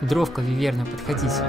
Дровка виверна, подходите.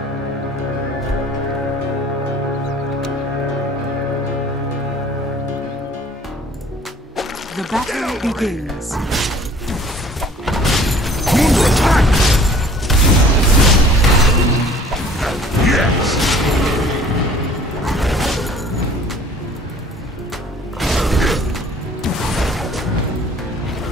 The battle begins.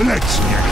Let's get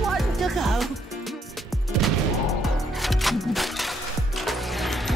One go.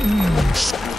Wait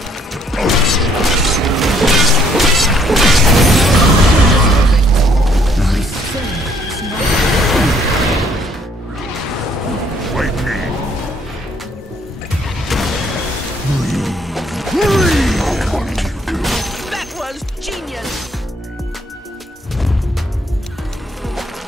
Was genius.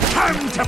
Time to the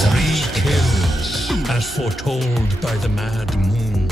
Three kills, as foretold by the Mad Moon.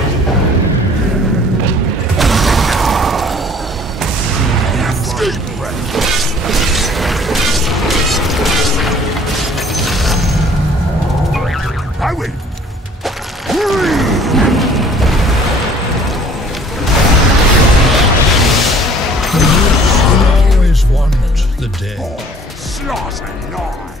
Claws alive!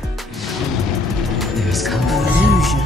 There's confusion.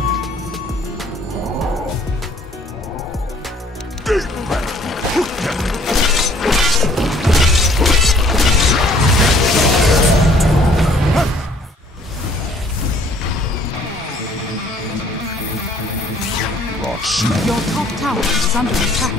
Your top tower is under attack.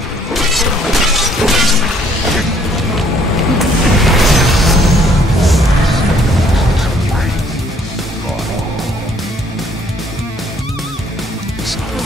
Spartans!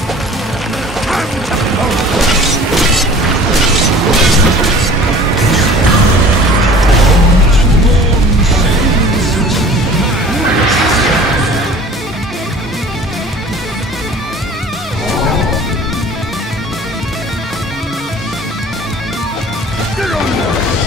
Get on there!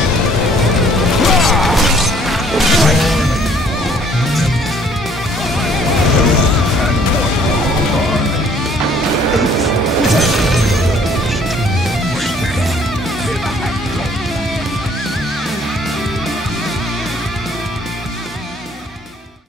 Ah!